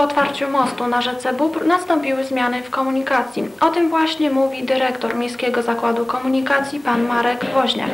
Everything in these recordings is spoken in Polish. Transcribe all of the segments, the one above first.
Po otwarciu mostu na rzece Bóbr nastąpiły zmiany w komunikacji. O tym właśnie mówi dyrektor Miejskiego Zakładu Komunikacji, pan Marek Woźniak.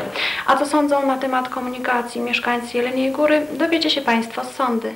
A co sądzą na temat komunikacji mieszkańcy Jeleniej Góry, dowiecie się Państwo z sądy.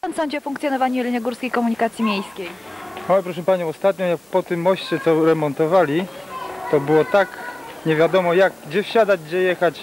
Pan sądzi o funkcjonowaniu Jeleniogórskiej Komunikacji Miejskiej? Oj, proszę Panią, ostatnio jak po tym moście, co remontowali, to było tak nie wiadomo jak, gdzie wsiadać, gdzie jechać.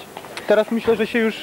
Teraz myślę, że się już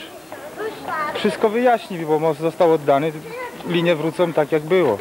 wszystko wyjaśni, bo most został oddany, linie wrócą tak jak było.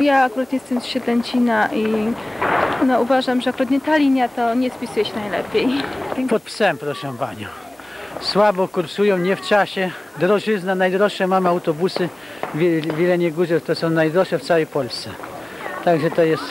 Ja akurat jestem z Siedlęcina i no, uważam, że akurat nie ta linia to nie spisuje się najlepiej. Podpisałem, proszę panią. Słabo kursują, nie w czasie. Drożyzna, najdroższe mamy autobusy w w Jeleniej Górze, to są najdroższe w całej Polsce. Także to jest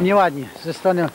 nieładnie ze strony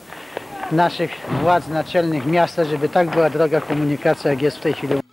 naszych władz naczelnych miasta, żeby tak była droga komunikacja, jak jest w tej chwili.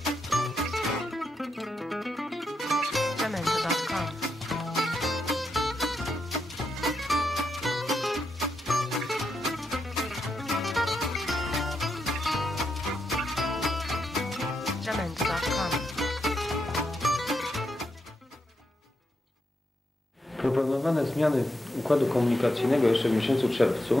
Proponowane zmiany układu komunikacyjnego jeszcze w miesiącu czerwcu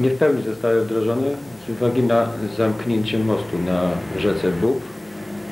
nie w pełni zostały wdrożone z uwagi na zamknięcie mostu na rzece Bób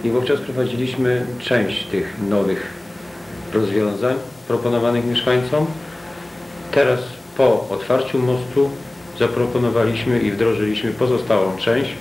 i wówczas wprowadziliśmy część tych nowych rozwiązań proponowanych mieszkańcom. Teraz po otwarciu mostu zaproponowaliśmy i wdrożyliśmy pozostałą część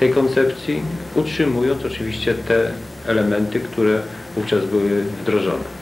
tej koncepcji, utrzymując oczywiście te elementy, które wówczas były wdrożone.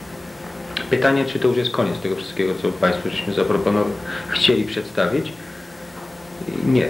Pytanie, czy to już jest koniec tego wszystkiego, co Państwu żeśmy zaproponowali, chcieli przedstawić? Nie.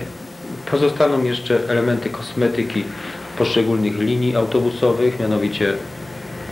Pozostaną jeszcze elementy kosmetyki poszczególnych linii autobusowych, mianowicie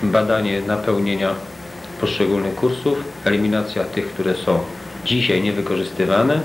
badanie napełnienia poszczególnych kursów, eliminacja tych, które są dzisiaj niewykorzystywane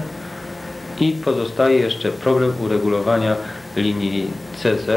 i pozostaje jeszcze problem uregulowania linii CZ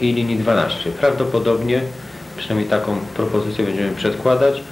i linii 12. Prawdopodobnie, przynajmniej taką propozycję będziemy przedkładać,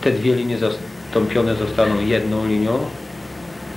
te dwie linie zastąpione zostaną jedną linią,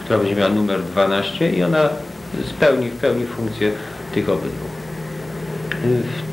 która będzie miała numer 12 i ona spełni w pełni funkcję tych obydwu.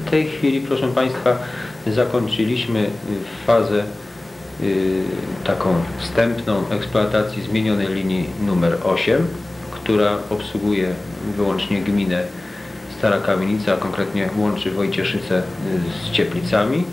W tej chwili, proszę Państwa, zakończyliśmy fazę y, taką wstępną eksploatacji zmienionej linii numer 8, która obsługuje wyłącznie gminę Stara Kamienica, a konkretnie łączy Wojcieszyce y, z Cieplicami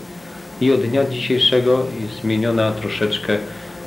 i od dnia dzisiejszego jest zmieniona troszeczkę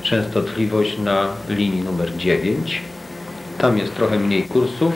częstotliwość na linii numer 9. Tam jest trochę mniej kursów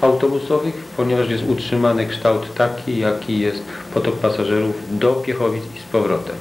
autobusowych, ponieważ jest utrzymany kształt taki, jaki jest potok pasażerów do Piechowic i z powrotem.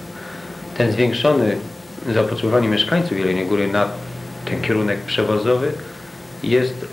Ten zwiększony zapotrzebowanie mieszkańców Jeleniej Góry na ten kierunek przewozowy jest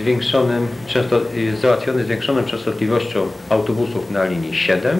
zwiększonym, często, jest załatwiony zwiększoną częstotliwością autobusów na linii 7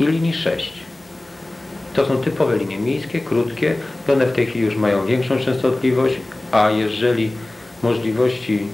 i linii 6. To są typowe linie miejskie, krótkie, one w tej chwili już mają większą częstotliwość, a jeżeli możliwości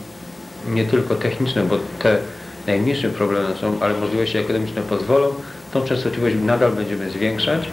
nie tylko techniczne, bo te najmniejszym problemem są, ale możliwości ekonomiczne pozwolą, tą częstotliwość nadal będziemy zwiększać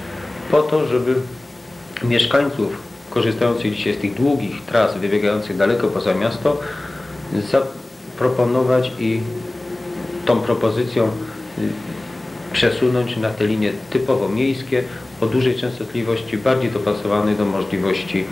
po to, żeby mieszkańców korzystających dzisiaj z tych długich tras wybiegających daleko poza miasto zaproponować i tą propozycją y, przesunąć na te linie typowo miejskie o dużej częstotliwości, bardziej dopasowanej do możliwości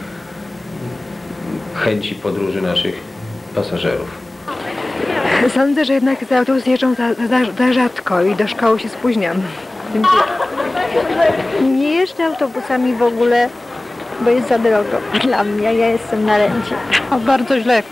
chęci podróży naszych pasażerów. Sądzę, że jednak te autobusy jeżdżą za, za, za rzadko i do szkoły się spóźniam. Nie jeżdżę autobusami w ogóle, bo jest za drogo dla mnie. Ja jestem na rencie. O, bardzo źle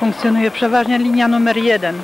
funkcjonuje przeważnie linia numer jeden.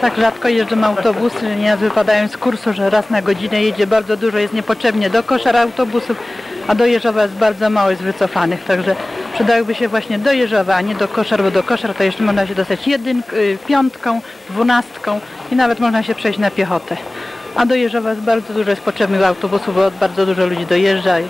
Tak rzadko jeżdżą autobusy, że nie wypadają z kursu, że raz na godzinę jedzie bardzo dużo, jest niepotrzebnie do koszar autobusów, a do Jeżowa jest bardzo mało jest wycofanych, także przydałyby się właśnie do Jeżowa, a nie do koszar, bo do koszar to jeszcze można się dostać jedyn, y, piątką, dwunastką i nawet można się przejść na piechotę. A do Jeżowa jest bardzo dużo jest potrzebnych autobusów, bo bardzo dużo ludzi dojeżdża. I...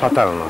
Fatalna.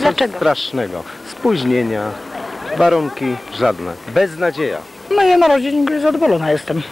Dlaczego? Strasznego. Spóźnienia, warunki żadne. Beznadzieja. No ja na razie zadowolona jestem.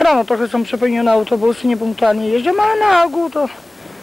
Rano trochę są przepełnione autobusy, niepunktualnie jeżdżą, ale na ogół to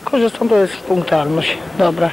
korzystam, to jest punktualność. Dobra.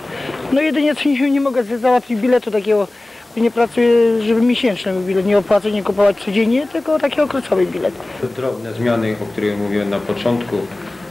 No jedynie co nie, nie mogę załatwić biletu takiego nie pracuję, żeby miesięczny bilet. Nie opłacę nie kupować codziennie, tylko taki okresowy bilet. Drobne zmiany, o których mówiłem na początku,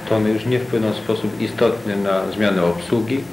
to one już nie wpłyną w sposób istotny na zmianę obsługi.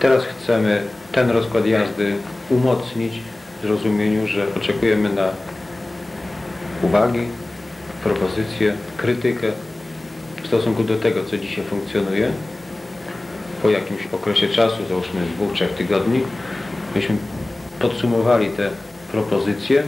Teraz chcemy ten rozkład jazdy umocnić w rozumieniu, że oczekujemy na uwagi, propozycje, krytykę w stosunku do tego, co dzisiaj funkcjonuje. Po jakimś okresie czasu, załóżmy dwóch, trzech tygodni, myśmy podsumowali te propozycje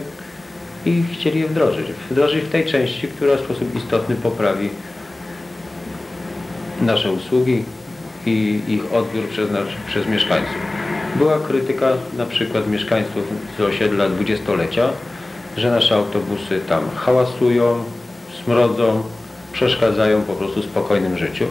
i chcieli je wdrożyć. Wdrożyć w tej części, która w sposób istotny poprawi nasze usługi i ich odbiór przez, przez mieszkańców. Była krytyka na przykład mieszkańców z osiedla dwudziestolecia, że nasze autobusy tam hałasują, smrodzą, przeszkadzają po prostu spokojnym życiu.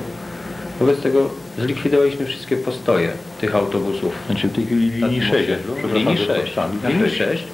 Wobec tego zlikwidowaliśmy wszystkie postoje tych autobusów. Znaczy w tej linii tym 6, osiedlu. przepraszam, Linii że 6. tak, linii Linii 6. 6.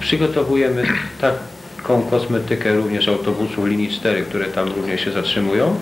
Przygotowujemy taką kosmetykę również autobusów linii 4, które tam również się zatrzymują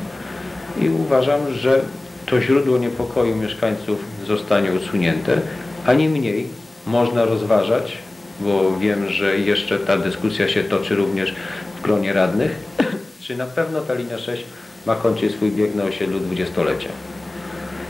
i uważam, że to źródło niepokoju mieszkańców zostanie usunięte, a niemniej można rozważać, bo wiem, że jeszcze ta dyskusja się toczy również w gronie radnych, czy na pewno ta linia 6 ma kończyć swój bieg na osiedlu dwudziestolecia.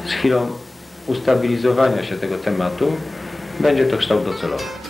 Z chwilą ustabilizowania się tego tematu będzie to kształt docelowy.